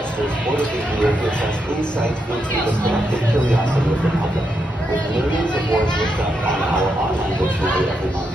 Webster's Border Records has insights into the collective curiosity of the public, with millions of words looked up on our online dictionary every month.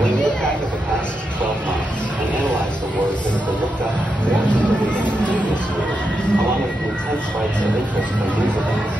When we look back at the past 12 months and analyze the words that have been looked up more frequently than the previous year, along with intense spikes of interest from these events,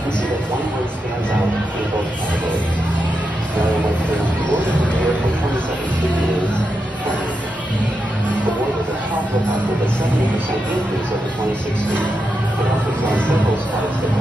we see that one word stands out in both categories. Look after the 70% increase over 2016. It also saw several spikes that